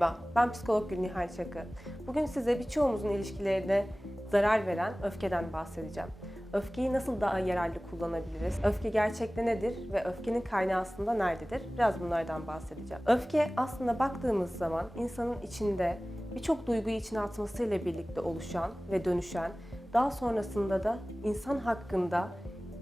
Merhaba, ben psikolog Gülnihal Çakı. Bugün size birçoğumuzun ilişkilerine zarar veren öfkeden bahsedeceğim. Öfkeyi nasıl daha yararlı kullanabiliriz? Öfke gerçekte nedir ve öfkenin kaynağı aslında nerededir? Biraz bunlardan bahsedeceğim. Öfke aslında baktığımız zaman insanın içinde birçok duyguyu içine atmasıyla birlikte oluşan ve dönüşen, daha sonrasında da insan hakkında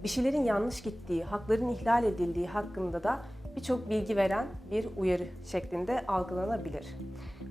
bir şeylerin yanlış gittiği, hakların ihlal edildiği hakkında da birçok bilgi veren bir uyarı şeklinde algılanabilir.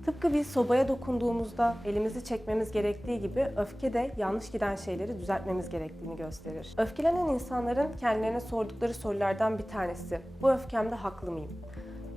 Tıpkı biz sobaya dokunduğumuzda elimizi çekmemiz gerektiği gibi öfke de yanlış giden şeyleri düzeltmemiz gerektiğini gösterir. Öfkelenen insanların kendilerine sordukları sorulardan bir tanesi, bu öfkemde haklı mıyım?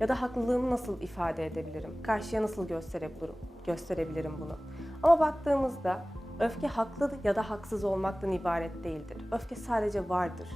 Ya da haklılığımı nasıl ifade edebilirim? Karşıya nasıl gösterebilirim, gösterebilirim bunu? Ama baktığımızda öfke haklı ya da haksız olmaktan ibaret değildir. Öfke sadece vardır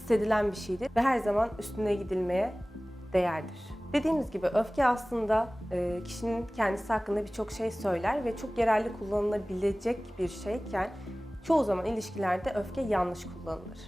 hissedilen bir şeydir ve her zaman üstüne gidilmeye değerdir. Dediğimiz gibi öfke aslında e, kişinin kendisi hakkında birçok şey söyler ve çok yararlı kullanılabilecek bir şeyken çoğu zaman ilişkilerde öfke yanlış kullanılır.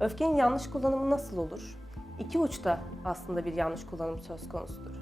Öfkenin yanlış kullanımı nasıl olur? İki uçta aslında bir yanlış kullanım söz konusudur.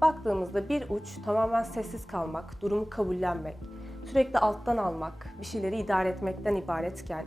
Baktığımızda bir uç tamamen sessiz kalmak, durumu kabullenmek, sürekli alttan almak, bir şeyleri idare etmekten ibaretken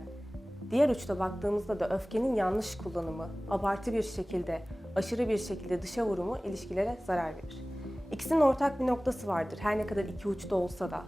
Diğer uçta baktığımızda da öfkenin yanlış kullanımı, abartı bir şekilde, aşırı bir şekilde dışa vurumu ilişkilere zarar verir. İkisinin ortak bir noktası vardır her ne kadar iki uçta olsa da.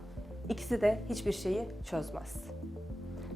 İkisi de hiçbir şeyi çözmez.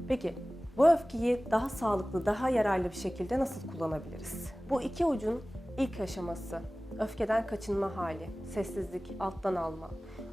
Peki bu öfkeyi daha sağlıklı, daha yararlı bir şekilde nasıl kullanabiliriz? Bu iki ucun ilk aşaması öfkeden kaçınma hali, sessizlik, alttan alma.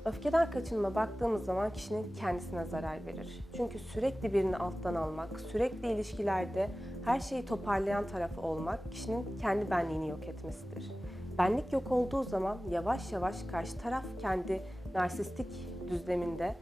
Öfkeden kaçınma baktığımız zaman kişinin kendisine zarar verir. Çünkü sürekli birini alttan almak, sürekli ilişkilerde her şeyi toparlayan tarafı olmak kişinin kendi benliğini yok etmesidir. Benlik yok olduğu zaman yavaş yavaş karşı taraf kendi narsistik düzleminde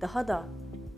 daha da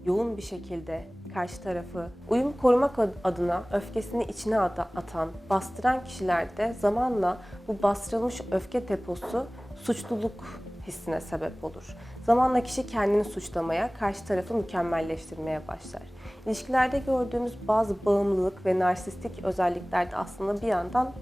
yoğun bir şekilde karşı tarafı uyum korumak adına öfkesini içine atan, bastıran kişilerde zamanla bu bastırılmış öfke deposu suçluluk hissine sebep olur. Zamanla kişi kendini suçlamaya, karşı tarafı mükemmelleştirmeye başlar. İlişkilerde gördüğümüz bazı bağımlılık ve narsistik özellikler de aslında bir yandan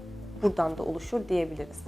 buradan da oluşur diyebiliriz.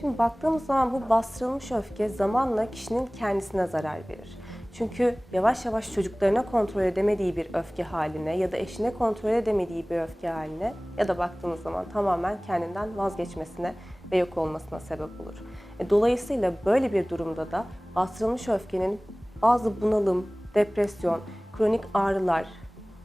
Şimdi baktığımız zaman bu bastırılmış öfke zamanla kişinin kendisine zarar verir. Çünkü yavaş yavaş çocuklarına kontrol edemediği bir öfke haline ya da eşine kontrol edemediği bir öfke haline ya da baktığımız zaman tamamen kendinden vazgeçmesine ve yok olmasına sebep olur. E, dolayısıyla böyle bir durumda da bastırılmış öfkenin bazı bunalım, depresyon, kronik ağrılar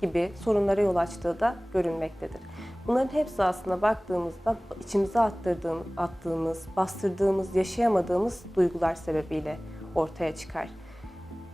gibi sorunlara yol açtığı da görülmektedir. Bunların hepsi aslında baktığımızda içimize attırdığımız, attığımız, bastırdığımız, yaşayamadığımız duygular sebebiyle ortaya çıkar.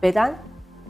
Beden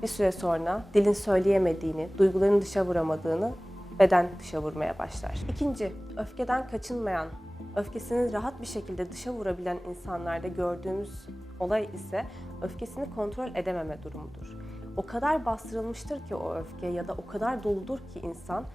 bir süre sonra dilin söyleyemediğini, duyguların dışa vuramadığını beden dışa vurmaya başlar. İkinci, öfkeden kaçınmayan, öfkesini rahat bir şekilde dışa vurabilen insanlarda gördüğümüz olay ise öfkesini kontrol edememe durumudur. O kadar bastırılmıştır ki o öfke ya da o kadar doludur ki insan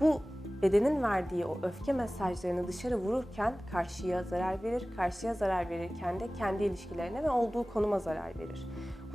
bu bedenin verdiği o öfke mesajlarını dışarı vururken karşıya zarar verir, karşıya zarar verirken de kendi ilişkilerine ve olduğu konuma zarar verir.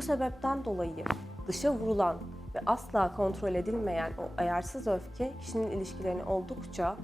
Bu sebepten dolayı dışa vurulan ve asla kontrol edilmeyen o ayarsız öfke kişinin ilişkilerini oldukça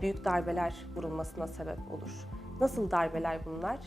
büyük darbeler vurulmasına sebep olur. Nasıl darbeler bunlar?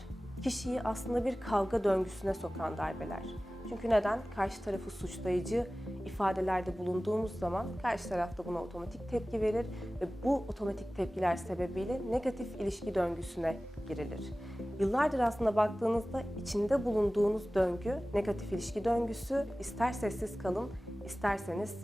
Kişiyi aslında bir kavga döngüsüne sokan darbeler. Çünkü neden? Karşı tarafı suçlayıcı ifadelerde bulunduğumuz zaman karşı taraf da buna otomatik tepki verir ve bu otomatik tepkiler sebebiyle negatif ilişki döngüsüne girilir. Yıllardır aslında baktığınızda içinde bulunduğunuz döngü, negatif ilişki döngüsü ister sessiz kalın, isterseniz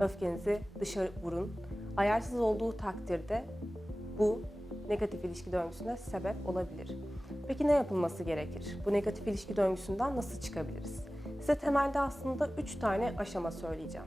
öfkenizi dışarı vurun. Ayarsız olduğu takdirde bu negatif ilişki döngüsüne sebep olabilir. Peki ne yapılması gerekir? Bu negatif ilişki döngüsünden nasıl çıkabiliriz? Size temelde aslında 3 tane aşama söyleyeceğim.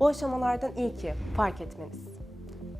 Bu aşamalardan ilki fark etmeniz.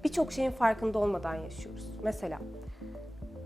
Birçok şeyin farkında olmadan yaşıyoruz. Mesela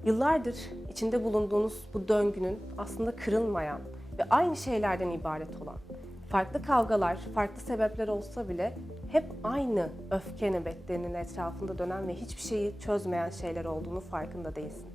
yıllardır içinde bulunduğunuz bu döngünün aslında kırılmayan ve aynı şeylerden ibaret olan, farklı kavgalar, farklı sebepler olsa bile hep aynı öfke nöbetlerinin etrafında dönen ve hiçbir şeyi çözmeyen şeyler olduğunu farkında değilsiniz.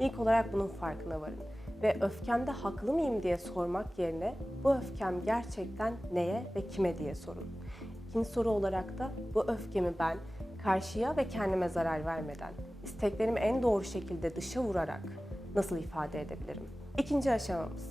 İlk olarak bunun farkına varın ve öfkemde haklı mıyım diye sormak yerine bu öfkem gerçekten neye ve kime diye sorun. İkinci soru olarak da bu öfkemi ben karşıya ve kendime zarar vermeden, isteklerimi en doğru şekilde dışa vurarak nasıl ifade edebilirim? İkinci aşamamız.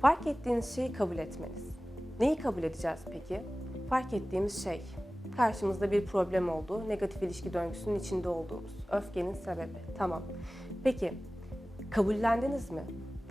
Fark ettiğiniz şeyi kabul etmeniz. Neyi kabul edeceğiz peki? Fark ettiğimiz şey, karşımızda bir problem olduğu, negatif ilişki döngüsünün içinde olduğumuz, öfkenin sebebi. Tamam. Peki, kabullendiniz mi?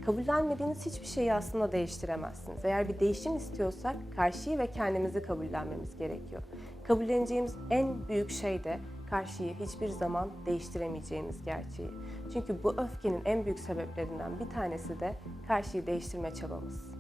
Kabullenmediğiniz hiçbir şeyi aslında değiştiremezsiniz. Eğer bir değişim istiyorsak karşıyı ve kendimizi kabullenmemiz gerekiyor. Kabulleneceğimiz en büyük şey de karşıyı hiçbir zaman değiştiremeyeceğimiz gerçeği. Çünkü bu öfkenin en büyük sebeplerinden bir tanesi de karşıyı değiştirme çabamız.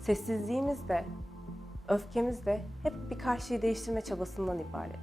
Sessizliğimiz de, öfkemiz de hep bir karşıyı değiştirme çabasından ibaret.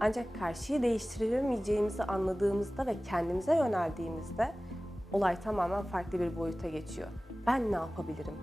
Ancak karşıyı değiştiremeyeceğimizi anladığımızda ve kendimize yöneldiğimizde olay tamamen farklı bir boyuta geçiyor. Ben ne yapabilirim?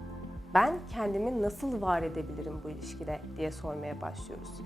Ben kendimi nasıl var edebilirim bu ilişkide diye sormaya başlıyoruz.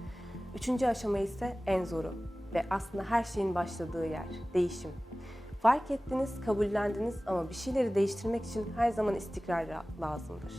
Üçüncü aşama ise en zoru ve aslında her şeyin başladığı yer, değişim. Fark ettiniz, kabullendiniz ama bir şeyleri değiştirmek için her zaman istikrar lazımdır.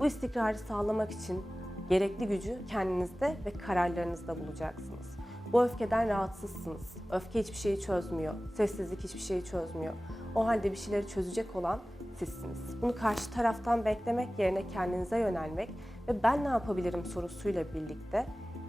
Bu istikrarı sağlamak için gerekli gücü kendinizde ve kararlarınızda bulacaksınız. Bu öfkeden rahatsızsınız. Öfke hiçbir şeyi çözmüyor. Sessizlik hiçbir şeyi çözmüyor. O halde bir şeyleri çözecek olan sizsiniz. Bunu karşı taraftan beklemek yerine kendinize yönelmek ve ben ne yapabilirim sorusuyla birlikte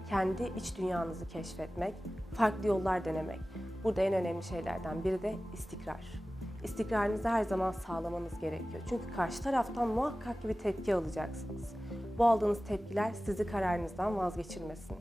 kendi iç dünyanızı keşfetmek, farklı yollar denemek. Burada en önemli şeylerden biri de istikrar. İstikrarınızı her zaman sağlamanız gerekiyor. Çünkü karşı taraftan muhakkak bir tepki alacaksınız. Bu aldığınız tepkiler sizi kararınızdan vazgeçirmesin.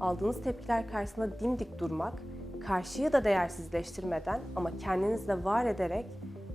Aldığınız tepkiler karşısında dimdik durmak, karşıyı da değersizleştirmeden ama kendinizle var ederek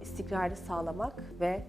istikrarı sağlamak ve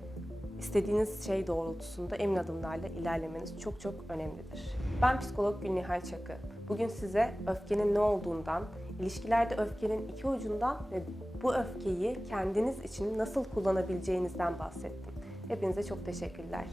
istediğiniz şey doğrultusunda emin adımlarla ilerlemeniz çok çok önemlidir. Ben psikolog Gülnihal Çakı. Bugün size öfkenin ne olduğundan, ilişkilerde öfkenin iki ucundan ve bu öfkeyi kendiniz için nasıl kullanabileceğinizden bahsettim. Hepinize çok teşekkürler.